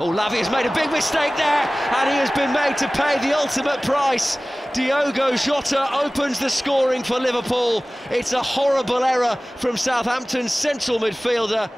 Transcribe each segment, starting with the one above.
Oh, Lavia has made a big mistake there, and he has been made to pay the ultimate price. Diogo Jota opens the scoring for Liverpool. It's a horrible error from Southampton's central midfielder.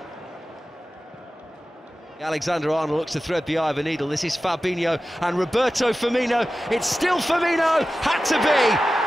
Alexander Arnold looks to thread the eye of a needle. This is Fabinho and Roberto Firmino. It's still Firmino, had to be.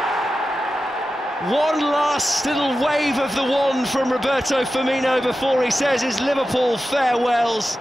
One last little wave of the wand from Roberto Firmino before he says his Liverpool farewells.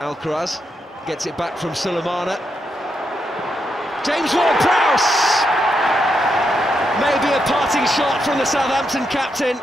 Alcaraz gets it back from Sulemana. James Ward-Prowse! Maybe a parting shot from the Southampton captain.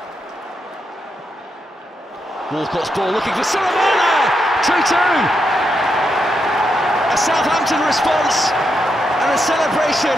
Walcott's ball looking for Sulemana! 2-2! A Southampton response and a celebration.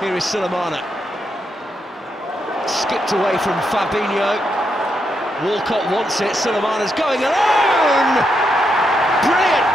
Here is Sulemana. Skipped away from Fabinho. Walcott wants it, Sulemana's going alone! Brilliant!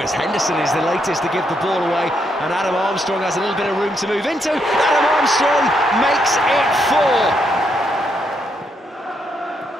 As Henderson is the latest to give the ball away, and Adam Armstrong has a little bit of room to move into. Adam Armstrong makes it four.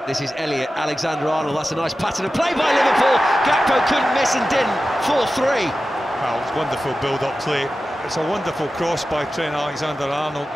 This is Elliott Alexander Arnold. That's a nice pattern of play by Liverpool. Gakpo couldn't miss and didn't. 4-3. Well, it's wonderful build-up play. It's a wonderful cross by Trent Alexander-Arnold.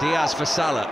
Diaz for Salah.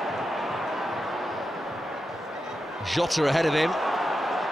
Jota ahead of him.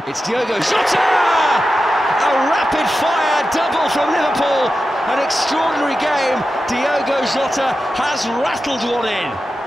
It's Diogo Jota! A rapid-fire double from Liverpool. An extraordinary game. Diogo Jota has rattled one in.